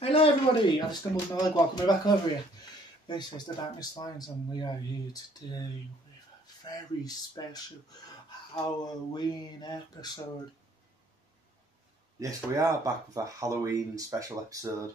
Hello everybody, I just stumbled my leg while back over here. This is the Darkness Alliance and we are here today with a very special Halloween episode. Yes, we are back with a Halloween special episode.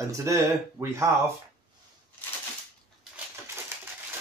And today we have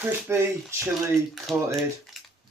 crispy, chili coated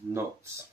nuts.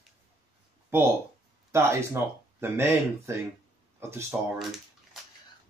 But that is not the main thing of the story.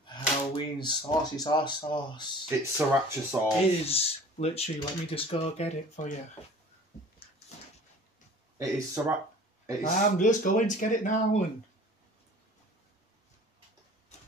Halloween sauce is our sauce. It's sriracha sauce. It is literally, let me just go get it for you. It is sriracha. It is, I'm just going to get it now and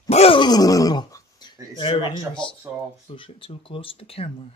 it is There it sriracha is. hot sauce. push it too close to the camera.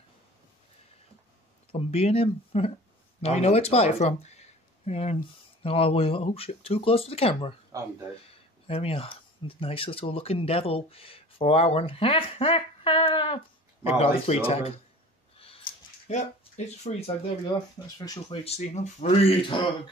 From B&M. now you know where to buy it from. Um, and now I will, oh shit, too close to the camera. I'm dead. There we are. Nice little looking devil for our one. Ha ha ha. Ignore the free tag. then. Yep, it's a free tag. There we go. That's official for HC. No free tag.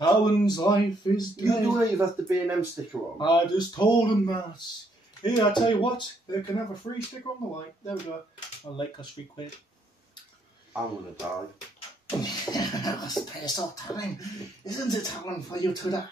Alan's life is You dead. do leave the B&M sticker on. I just told him that. Here, I tell you what, they can have a free sticker on the white. There we go. I'll like us three quid. I'm gonna die. Space of time. Isn't it time for you to die?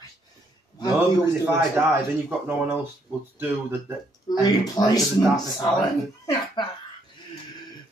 Why No, because if I die, then you've got no one else to do the, the Replacement the Alan. darkness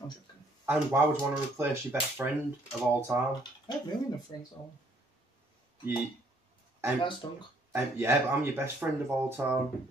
I'm joking. And why would you want to replace your best friend of all time? I have a million of friends, Alan. You, um, That's dunk. um, yeah, but I'm your best friend of all time.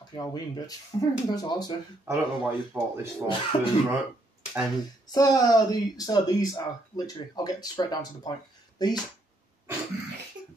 Happy Halloween, bitch. That's all say. I don't know why you bought this for, right? And So the so these are literally. I'll get straight down to the point. These.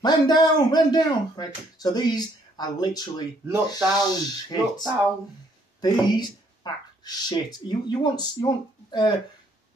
Man down, man down. Right. So these are literally not down, Shit. not down. These are shit. You you want you want uh,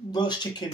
roast chicken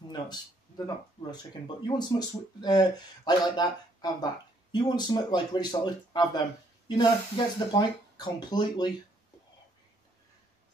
nuts? They're not roast chicken, but you want something uh, like like that. Have that. You want something like really solid? Have them. You know, you get to the point. Completely.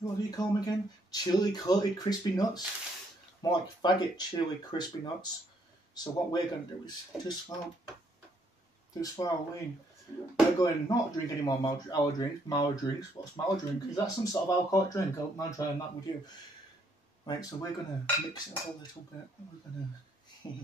What do you call them again? Chili coated crispy nuts. More like faggot chili crispy nuts. So what we're going to do is just well, just for Halloween, we're going to not drink any more mal- our drink, Mao drinks. What's Mao drink? Is that some sort of alcoholic drink? I'll not trying that with you. Right, so we're gonna mix it up a little bit. We're gonna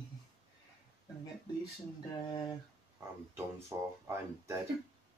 gonna get this and uh, I'm done for. I'm dead.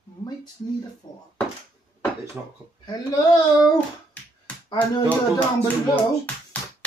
might need a fork. It's not. Hello, I know Don't you're do down below.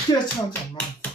Get out of my.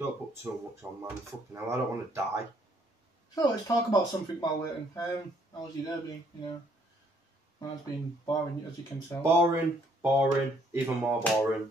Don't put too much on, man. Fucking hell, I don't want to die. So let's talk about something while waiting. Um, how's your day been? You know, mine's been boring as you can tell. Boring, boring, even more boring.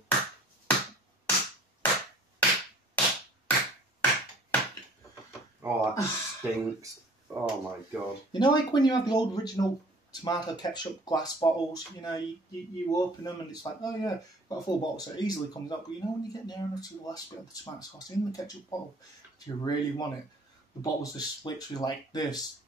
Oh, that stinks. Oh my god. You know, like when you have the old original tomato ketchup glass bottles, you know, you, you, you open them and it's like, oh yeah, got a full bottle, so it easily comes out. But you know, when you get near enough to the last bit of the tomato sauce in the ketchup bottle, if you really want it, the bottle's just literally like this.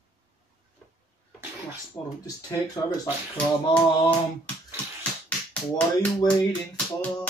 Glass bottle, just takes over. It's like, come on, what are you waiting for?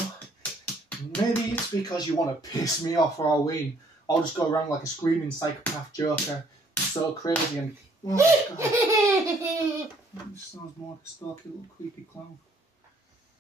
Maybe it's because you want to piss me off for Halloween. I'll just go around like a screaming psychopath joker, so crazy and. Oh, sounds more like a stalky little creepy clown.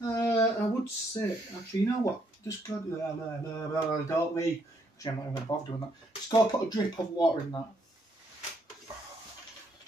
Uh, I would say, actually, you know what? Just go, don't me. Actually, I'm not even going to bother doing that. Just go put a drip of water in that.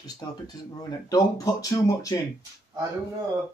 Just hope it doesn't ruin it. Don't put too much in. I don't know.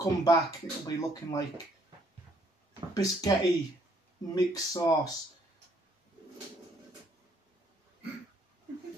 Come back, it'll be looking like biscotti mixed sauce.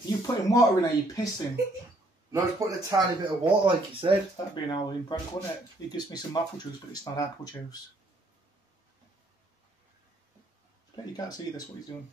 You putting water in there, you pissing. No, just putting a tiny bit of water, like you said. That'd be an Halloween prank, wouldn't it? He gives me some apple juice, but it's not apple juice. Bet you can't see this, what he's doing.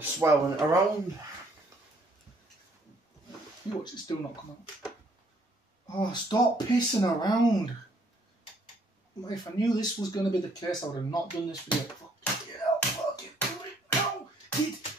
Swelling it around. You watch it still not come out. Oh, stop pissing around. If I knew this was going to be the case, I would have not done this video. Fuck yeah, fucking do it now. It.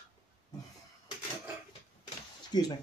Excuse me.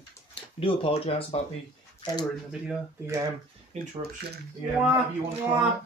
I do apologise about the error in the video, the um, interruption, the um, whatever you want to call it.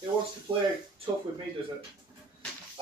It wants to play tough with me, does it?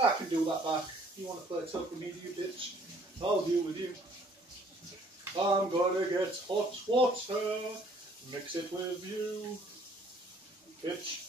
I can do that back. You want to play tough with me, you bitch? I'll deal with you. I'm gonna get hot water, mix it with you, bitch.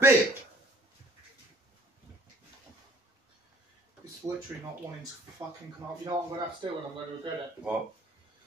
Big. It's literally not wanting to fucking come out. You know what I'm gonna have to do and I'm gonna regret it. What?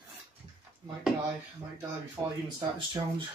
I might die. I might die before I even start this challenge.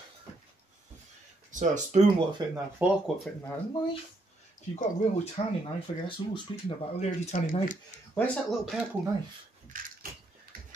So a spoon won't fit in that, fork won't fit in that, a knife. If you've got a really tiny knife, I guess. Oh, speaking about a really tiny knife, where's that little purple knife?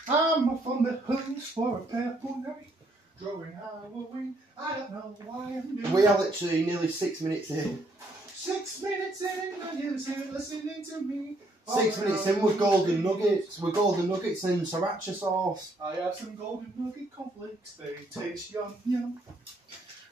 I'm off on the hunt for a purple knife. Drawing Halloween. I don't know why I'm doing We are literally nearly six minutes in. Six minutes in, and you're still listening to me. Six Oh, minutes in with golden nuggets. With golden nuggets and sriracha sauce. I have some golden nugget cornflakes. They taste yum yum.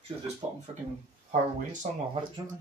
Should have just put on freaking Halloween song or had it, shouldn't I?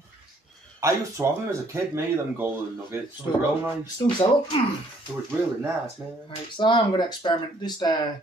I used to have them as a kid, me, them golden nuggets. Still were real nice. Still sell it. They was really nice, man. Right, so I'm going to experiment this uh,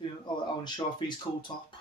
you know, on Shorty's cool top.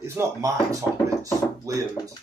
It's not my top, it's Liam's.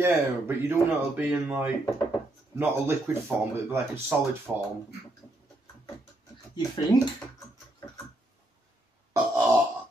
Yeah, but you don't know it'll be in like not a liquid form, but it'll be like a solid form. You think? Uh,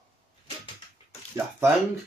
yeah, thing.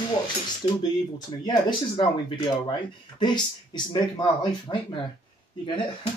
You watch it still be evil to me. Yeah, this is an Halloween video, right? This is making my life a nightmare. You get it?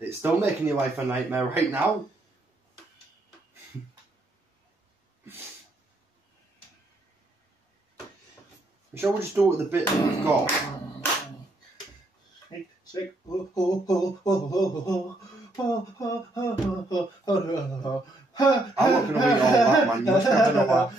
It's still making your life a nightmare right now. Shall we just do it with the bit that we've got? Shake, shake. Oh, oh, oh, oh, oh, oh. I'm not gonna read all that, man. You must having a laugh.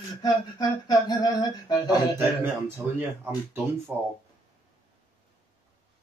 I'm dead, mate. I'm telling you, I'm done for.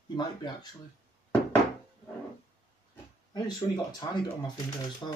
You might be actually. I just only got a tiny bit on my finger as well.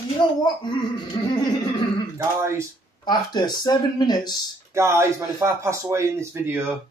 And you know what? Guys, After seven minutes, guys, man, if I pass away in this video,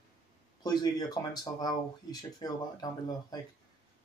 please leave your comments of how you should feel about it down below. Like,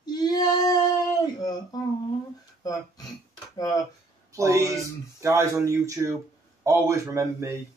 yay! Uh, uh, uh, uh, please, um, guys on YouTube, always remember me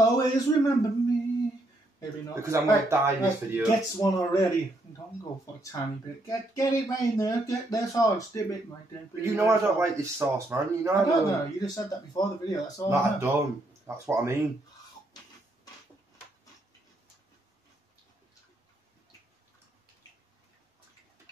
always remember me. Maybe not. because I'm gonna die in this video. Gets one already. Don't go for a tiny bit. Get get it right in there. Get this sauce. Dip it right there. You know I don't like this sauce, man. You know I I don't don't. know. You just said that before the video. That's all. No, I I don't. That's what I mean.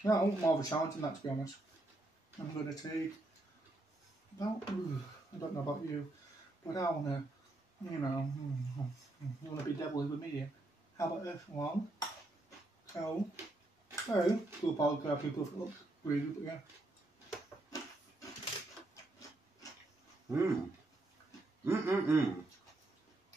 Yeah, I want more of a challenge than that, to be honest. I'm going to take about, ooh, I don't know about you, but I want to, you know, you want to be devil with me here. How about this one? So, so, two podcast people look really good, yeah. Mmm. Mm mm mm. And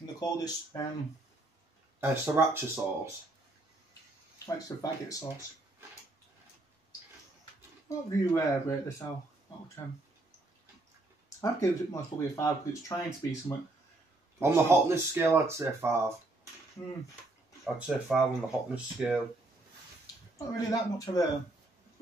they call this, um, Uh, sriracha sauce. like the baguette sauce. What do you uh, rate this out, out of 10? I'd give it most probably a 5 because it's trying to be something. On the hotness scale, I'd say five. Hmm. I'd say five on the hotness scale. Not really that much of a.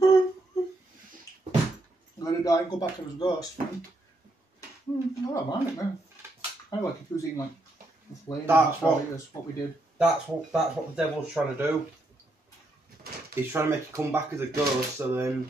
I'm gonna die and go back to his ghost. Hmm, I don't mind it, man. I like if he was eating like That's what- what we did. That's what that's what the devil's trying to do. He's trying to make you come back as a ghost, so then.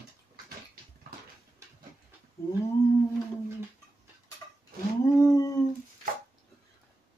Ooh.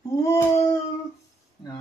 Ooh. No.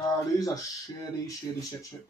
Ow. These are shitty, shitty, shit, shit.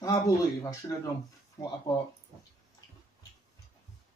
I believe I should have done what I bought.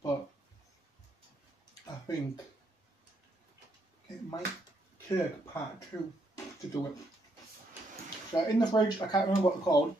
But I think it might take part two to do it. So in the fridge, I can't remember what they're called.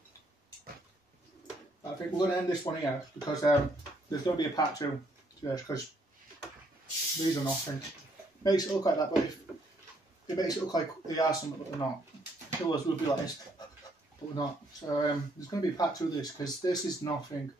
I think we're going to end this one here because um, there's going to be a part two to this because these are nothing. Makes it look like that, but they makes it look like they are something, but they're not. Otherwise, we'll be like this, but we're not. So um, there's going to be part two of this because this is nothing.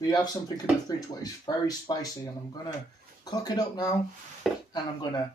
We have something in the fridge where it's very spicy, and I'm going to cook it up now, and I'm going to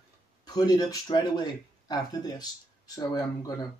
put it up straight away after this. So I'm going to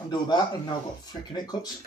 and do that, and now I've got freaking it cuts.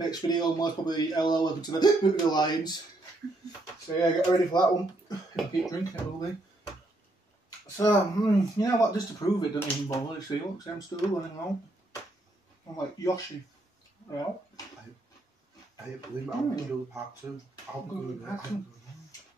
Next video, most probably LOL welcome to the, the Lions. So yeah, get ready for that one. I'll keep drinking it, will be. So, hmm, you know what, just to prove it, don't even bother. See, look, see, I'm still running out. I'm like Yoshi. Well, Hey, believe me, I'm gonna do the part two. I'll Go do to part two.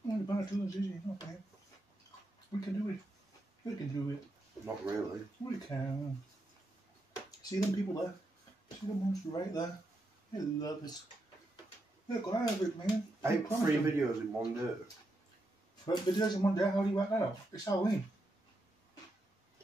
only bad to is easy, okay. We can do it. We can do it. Not really. We can. See them people there? See them ones right there? They love it. They're glad of it, man. I I have you. videos in one day. But videos in one day, how do you work that out? It's Halloween.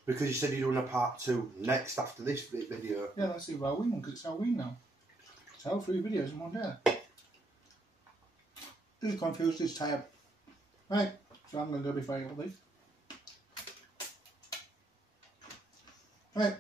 Because you said you're doing a part two next after this video. Yeah, that's the Halloween one because it's Halloween now. So three videos in one day. This is confused, this is tired. Right, so I'm going to go before all these. Right,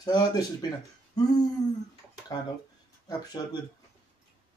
so this has been a kind of episode with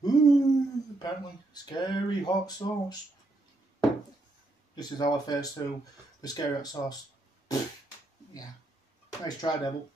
Ooh, apparently, scary hot sauce. This is our first to the scary hot sauce. yeah. Nice try, devil.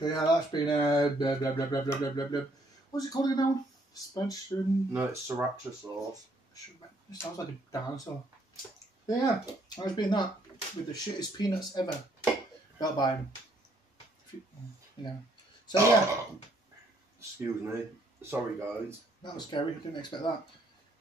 Yeah, that's been a blah, blah, blah, blah, blah, blah, blah, What's it called again now? Suspension. No, it's sriracha sauce. It sounds like a dinosaur. Yeah, that's been that with the shittest peanuts ever. Got by him. them. You know. So yeah. Excuse me. Sorry, guys. that was scary. I Didn't expect that.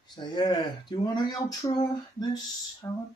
So yeah, do you want to outro this, Alan?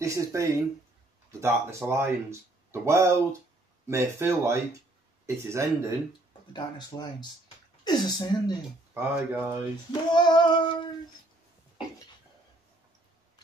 This has been the Darkness Alliance. The world may feel like it is ending. But the darkness Alliance is ascending. Bye, guys. Bye.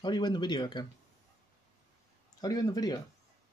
How do you end the video again? How do you end the video?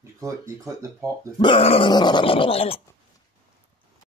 You click. You click the pop. The